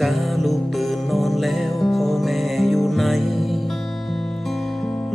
จ้าลูกตื่นนอนแล้วพ่อแม่อยู่ไหน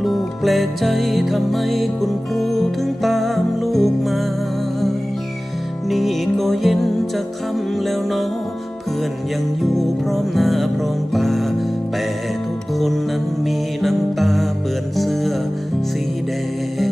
ลูกแปลกใจทำไมคุณครูถึงตามลูกมา นี่ก็เย็นจะค่ำแล้วเนาะเพื่อนยังอยู่พร้อมหน้าพร้อมตาแต่ทุกคนนั้นมีน้ำตาเปื้อนเสื้อสีแดง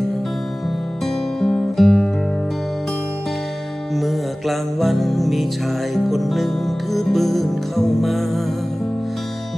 เมื่อกลางวันมีชายคนหนึ่ง ถือปืนเข้ามา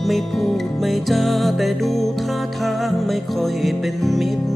ไม่พูดไม่จาแต่ดูท่าทางไม่ค่อยเป็นมิตร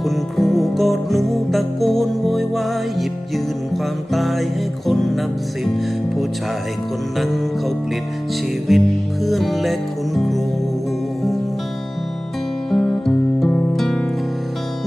คุณครูกอดหนูตะโกนโวยวายหยิบยืนความตายให้คนนับสิบ ผู้ชายคนนั้นเขาปลิดชีวิตเพื่อนและคุณครู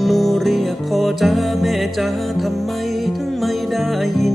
หนูเรียกพ่อจ้าแม่จ้าทำไมถึงไม่ได้ยิน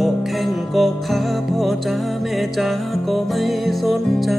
ก็แข้งก็ขาพ่อจ้าแม่จ้าก็ไม่สนใจ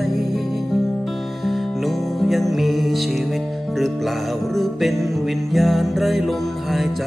หนูยังมีชีวิตหรือเปล่าหรือเป็นวิญญาณไร้ลมหายใจ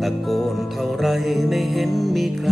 ตะโกนเท่าไรไม่เห็นมีใคร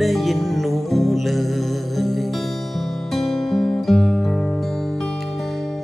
ได้ยินหนูเลย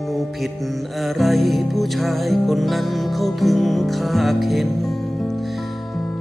หนูผิดอะไรผู้ชายคนนั้นเขาถึงฆ่าเข็น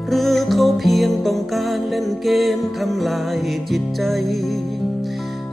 หรือเขาเพียงต้องการเล่นเกมทำลายจิตใจ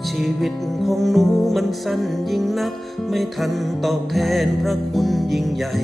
ชีวิตของหนูมันสั้นยิ่งนัก ไม่ทันตอบแทนพระคุณยิ่งใหญ่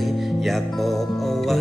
อยากบอกเอาไว้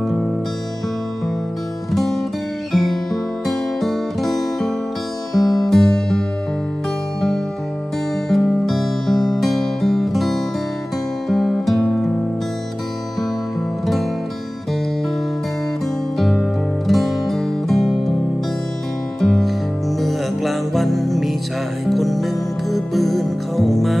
กลางวันมีชายคนหนึ่งถือปืนเข้ามา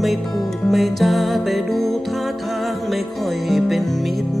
ไม่พูดไม่จาแต่ดูท่าทางไม่ค่อยเป็นมิตร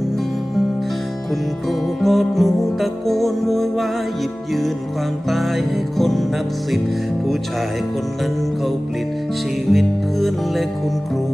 คุณครูกอดหนูตะโกนโวยวายหยิบยืนความตายให้คนนับสิบ ผู้ชายคนนั้นเขาปลิดชีวิตเพื่อนและคุณครู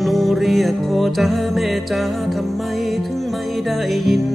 หนูเรียกพ่อจ้าแม่จ้าทำไมถึงไม่ได้ยิน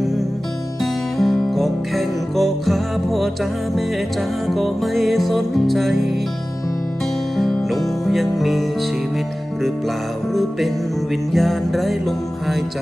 พ่อจ้าแม่จ้าก็ไม่สนใจ หนูยังมีชีวิตหรือเปล่าหรือเป็นวิญญาณไร้ลมหายใจ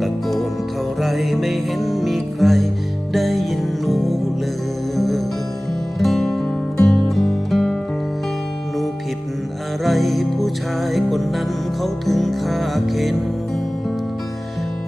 ตะโกนเท่าไรไม่เห็นมีใครได้ยินหนูเลย หนูผิดอะไรผู้ชายคนนั้นเขาถึงฆ่าเข็น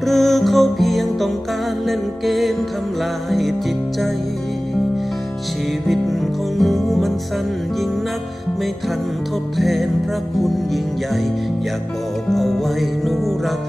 หรือเขาเพียงต้องการเล่นเกมทำลายจิตใจ ชีวิตของหนูมันสั้นยิ่งนัก ไม่ทันทดแทนพระคุณยิ่งใหญ่ อยากบอกเอาไว้หนูรัก